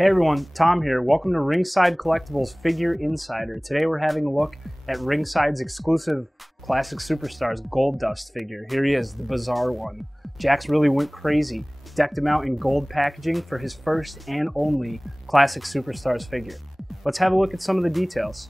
Hey everyone, Tom here. Welcome to Ringside Collectibles Figure Insider. Today we're having a look at Ringside's exclusive Classic Superstars Goldust figure. Here he is, the bizarre one. Jakks really went crazy, decked him out in gold packaging for his first and only Classic Superstars figure. Let's have a look at some of the details.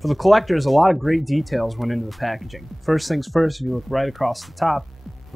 For the collectors, a lot of great details went into the packaging. First things first, if you look right across the top,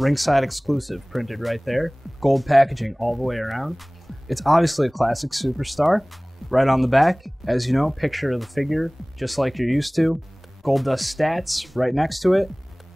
ringside exclusive printed right there, gold packaging all the way around. It's obviously a classic superstar. Right on the back, as you know, picture of the figure, just like you're used to. Goldust stats right next to it.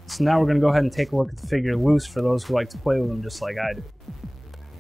So now we're going to go ahead and take a look at the figure loose for those who like to play with them just like I do.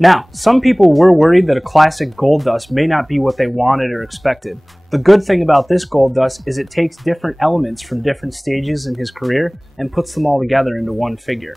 Now, some people were worried that a classic Goldust may not be what they wanted or expected. The good thing about this Goldust is it takes different elements from different stages in his career and puts them all together into one figure.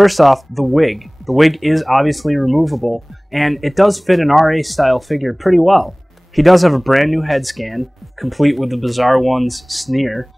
First off, the wig. The wig is obviously removable, and it does fit an RA style figure pretty well. He does have a brand new head scan, complete with the Bizarre One's sneer,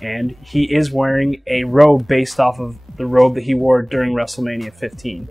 and he is wearing a robe based off of the robe that he wore during WrestleMania 15.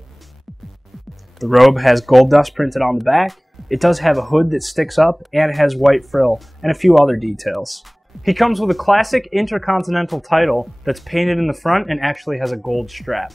The robe has Goldust printed on the back, it does have a hood that sticks up, and it has white frill, and a few other details. He comes with a classic Intercontinental title that's painted in the front and actually has a gold strap.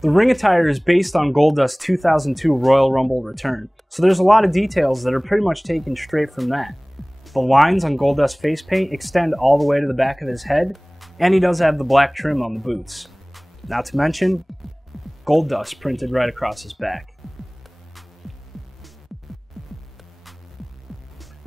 The ring attire is based on Goldust's 2002 Royal Rumble return, so there's a lot of details that are pretty much taken straight from that. The lines on Goldust's face paint extend all the way to the back of his head, and he does have the black trim on the boots. Not to mention, Goldust printed right across his back.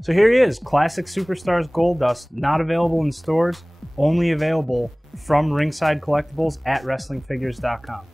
So here he is, Classic Superstars Goldust, not available in stores, only available from Ringside Collectibles at WrestlingFigures.com.